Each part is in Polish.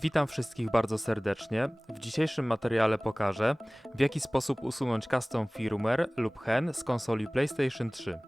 Witam wszystkich bardzo serdecznie. W dzisiejszym materiale pokażę, w jaki sposób usunąć custom firmware lub hen z konsoli PlayStation 3.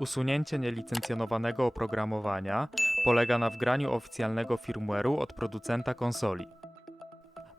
Usunięcie nielicencjonowanego oprogramowania polega na wgraniu oficjalnego firmware'u od producenta konsoli.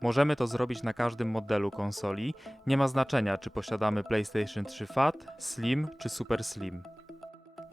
Możemy to zrobić na każdym modelu konsoli, nie ma znaczenia czy posiadamy PlayStation 3 Fat, Slim czy Super Slim.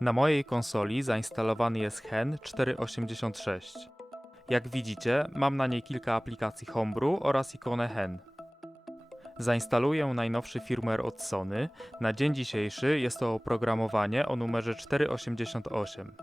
Na mojej konsoli zainstalowany jest hen 486. Jak widzicie, mam na niej kilka aplikacji Homebrew oraz ikonę Hen. Zainstaluję najnowszy firmware od Sony. Na dzień dzisiejszy jest to oprogramowanie o numerze 488.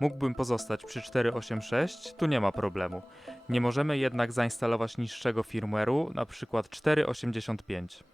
Mógłbym pozostać przy 486, tu nie ma problemu. Nie możemy jednak zainstalować niższego firmware'u, np. 485.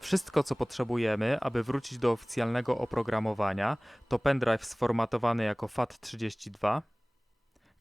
Wszystko co potrzebujemy, aby wrócić do oficjalnego oprogramowania, to pendrive sformatowany jako FAT32,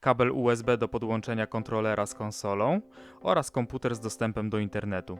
kabel USB do podłączenia kontrolera z konsolą oraz komputer z dostępem do internetu.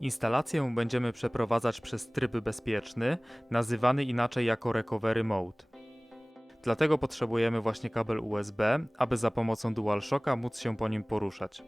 Instalację będziemy przeprowadzać przez tryb bezpieczny, nazywany inaczej jako Recovery Mode. Dlatego potrzebujemy właśnie kabel USB, aby za pomocą DualShocka móc się po nim poruszać.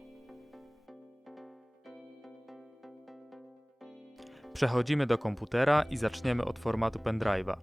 Przechodzimy do komputera i zaczniemy od formatu pendrive'a.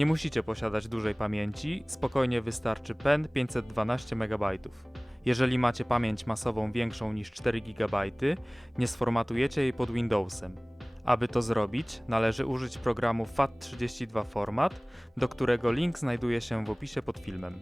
Nie musicie posiadać dużej pamięci, spokojnie wystarczy pen 512 MB. Jeżeli macie pamięć masową większą niż 4 GB, nie sformatujecie jej pod Windowsem. Aby to zrobić, należy użyć programu FAT32 Format, do którego link znajduje się w opisie pod filmem.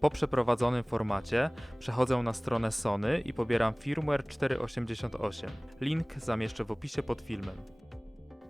Po przeprowadzonym formacie przechodzę na stronę Sony i pobieram firmware 488. Link zamieszczę w opisie pod filmem.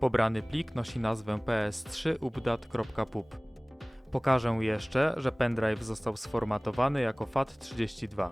Pobrany plik nosi nazwę ps3updat.pub. Pokażę jeszcze, że pendrive został sformatowany jako FAT32.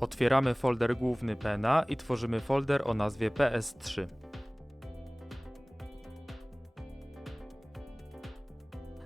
Otwieramy folder główny PENA i tworzymy folder o nazwie PS3.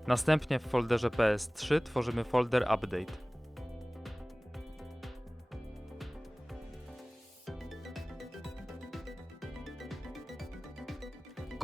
Następnie w folderze PS3 tworzymy folder Update.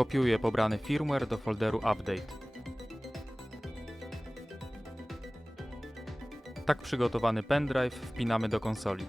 Kopiuję pobrany firmware do folderu Update. Tak przygotowany pendrive wpinamy do konsoli.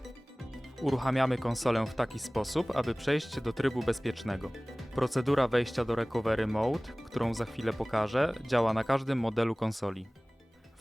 Uruchamiamy konsolę w taki sposób, aby przejść do trybu bezpiecznego. Procedura wejścia do Recovery Mode, którą za chwilę pokażę, działa na każdym modelu konsoli.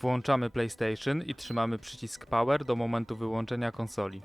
Włączamy PlayStation i trzymamy przycisk Power do momentu wyłączenia konsoli.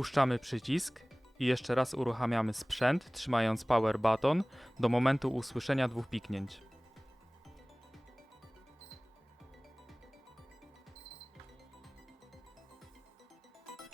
Puszczamy przycisk i jeszcze raz uruchamiamy sprzęt, trzymając Power Button do momentu usłyszenia dwóch piknięć.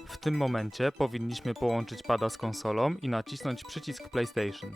W tym momencie powinniśmy połączyć pada z konsolą i nacisnąć przycisk PlayStation.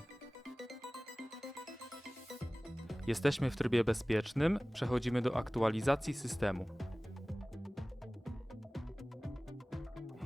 Jesteśmy w trybie bezpiecznym, przechodzimy do aktualizacji systemu.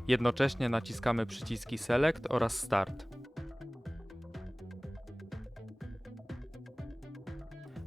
Jednocześnie naciskamy przyciski Select oraz Start.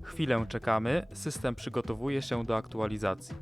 Chwilę czekamy, system przygotowuje się do aktualizacji.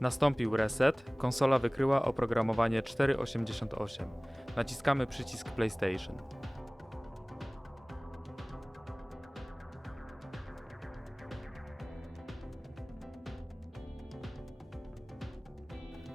Nastąpił reset, konsola wykryła oprogramowanie 488. Naciskamy przycisk PlayStation.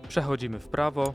Przechodzimy w prawo,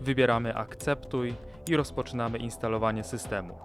wybieramy akceptuj i rozpoczynamy instalowanie systemu.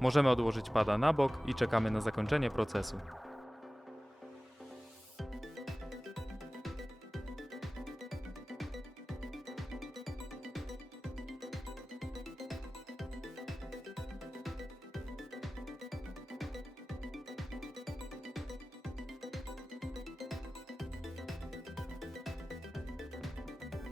Możemy odłożyć pada na bok i czekamy na zakończenie procesu.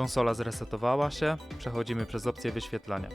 Konsola zresetowała się, przechodzimy przez opcję wyświetlania.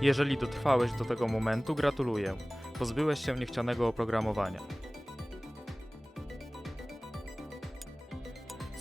Jeżeli dotrwałeś do tego momentu, gratuluję. Pozbyłeś się niechcianego oprogramowania.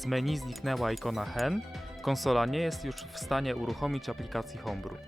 Menu zniknęła ikona Hen. Konsola nie jest już w stanie uruchomić aplikacji Homebrew.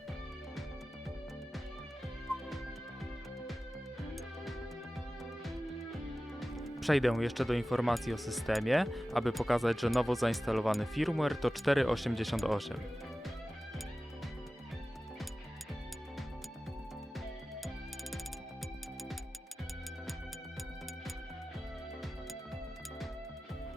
Przejdę jeszcze do informacji o systemie, aby pokazać, że nowo zainstalowany firmware to 4.88.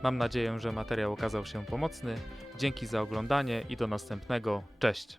Mam nadzieję, że materiał okazał się pomocny. Dzięki za oglądanie i do następnego. Cześć!